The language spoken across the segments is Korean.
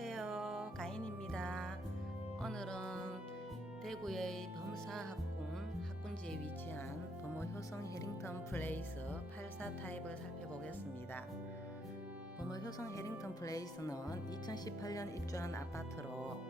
안녕하세요. 가인입니다. 오늘은 대구의 범사학군 학군지에 위치한 범호 효성 해링턴 플레이스 84 타입을 살펴보겠습니다. 범호 효성 해링턴 플레이스는 2018년 입주한 아파트로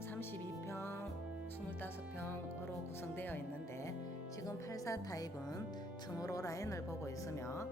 32평, 25평으로 구성되어 있는데 지금 84 타입은 청호로 라인을 보고 있으며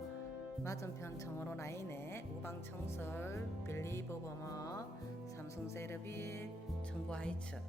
맞은편 청호로 라인에 우방청설, 빌리버버머, 삼성세르빌, 청구하이츠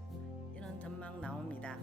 이런 전망 나옵니다.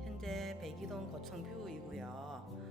현재 백이동 고층뷰이고요.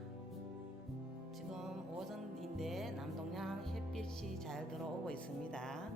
지금 오전인데 남동향 햇빛이 잘 들어오고 있습니다.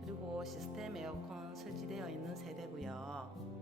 그리고 시스템 에어컨 설치되어 있는 세대고요.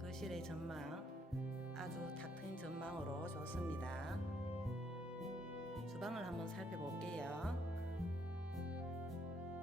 거실의 전망 아주 탁 트인 전망으로 좋습니다. 주방을 한번 살펴볼게요.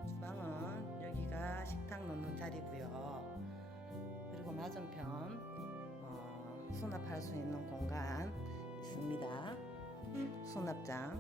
주방은 여기가 식탁 놓는 자리고요. 그리고 맞은편 어, 수납할 수 있는 공간 있습니다. 수납장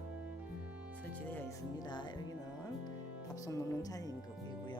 설치되어 있습니다. 여기는 밥솥 놓는 자리이고요.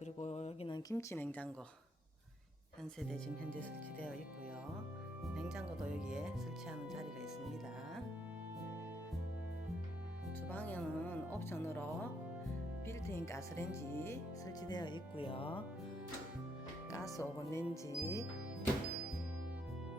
그리고 여기는 김치 냉장고 현세대 지금 현재 설치되어 있고요. 냉장고도 여기에 설치하는 자리가 있습니다. 옵션으로 빌트인 가스레인지 설치되어 있고요. 가스 오븐 렌지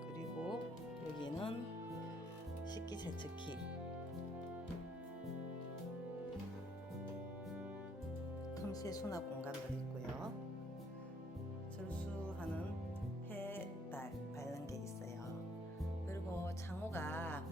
그리고 여기는 식기 세척기 틈새 수납 공간도 있고요. 철수하는 페달 바른 게 있어요. 그리고 창호가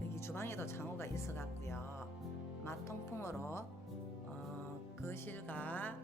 여기 주방에도 창호가 있어 갖고요. 마통풍으로 어, 거실과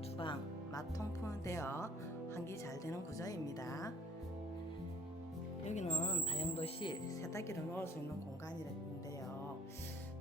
주방 마통풍되어 환기 잘 되는 구조입니다. 여기는 다용도실 세탁기를 넣을 수 있는 공간인데요.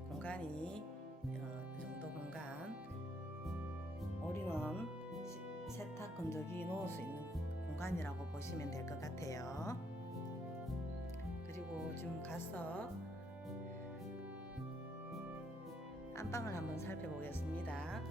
공간이 어, 이 정도 공간 우리는 시- 세탁 건조기 넣을 수 있는 공간이라고 보시면 될 것 같아요. 그리고 지금 가서 안방을 한번 살펴보겠습니다.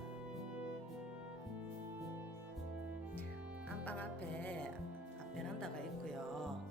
안방 앞에 앞 베란다가 있고요.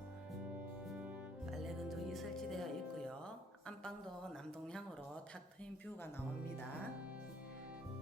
빨래 건조기 설치되어 있고요. 안방도 남동향으로 탁 트인 뷰가 나옵니다.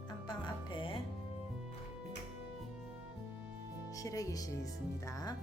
안방 앞에 실외기실이 있습니다.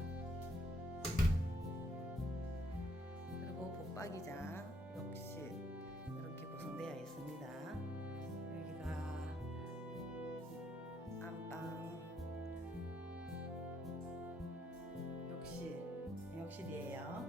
욕실이에요.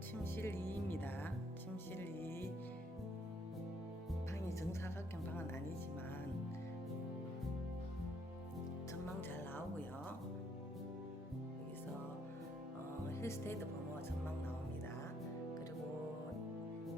침실 2입니다. 침실 2 방이 정사각형 방은 아니지만 전망 잘 나오고요. 여기서 어, 힐스테이트 범어 전망 나옵니다. 그리고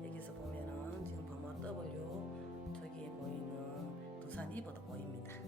여기서 보면은 지금 범어 W 저기에 보이는 두산 이버도 보입니다.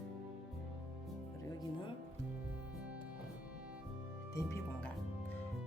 대피 공간.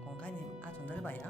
공간이 아주 넓어요.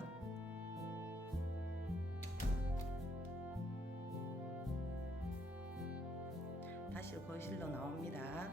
다시 거실로 나옵니다.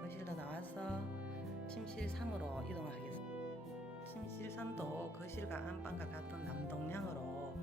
거실로 나와서 침실 3으로 이동하겠습니다. 침실 3도 거실과 안방과 같은 남동향으로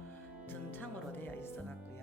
전창으로 되어 있어 갖고요.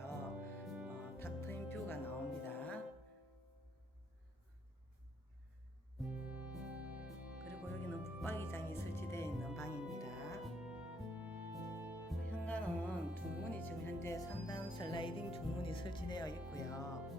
중문이 설치되어 있고요.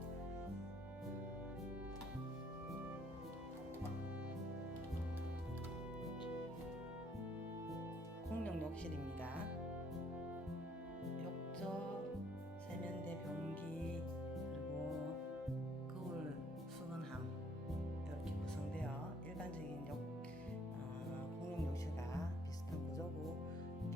공용 욕실입니다.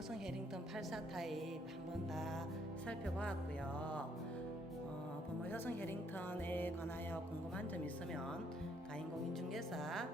효성 해링턴 84 타입 한번 다 살펴보았고요. 어, 범호 효성 해링턴에 관하여 궁금한 점 있으면 가인공인중개사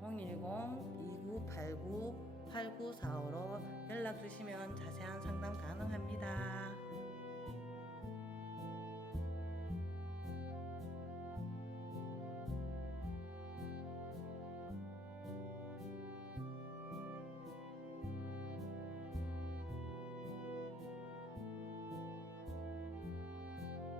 010-29 089-8945로 연락 주시면 자세한.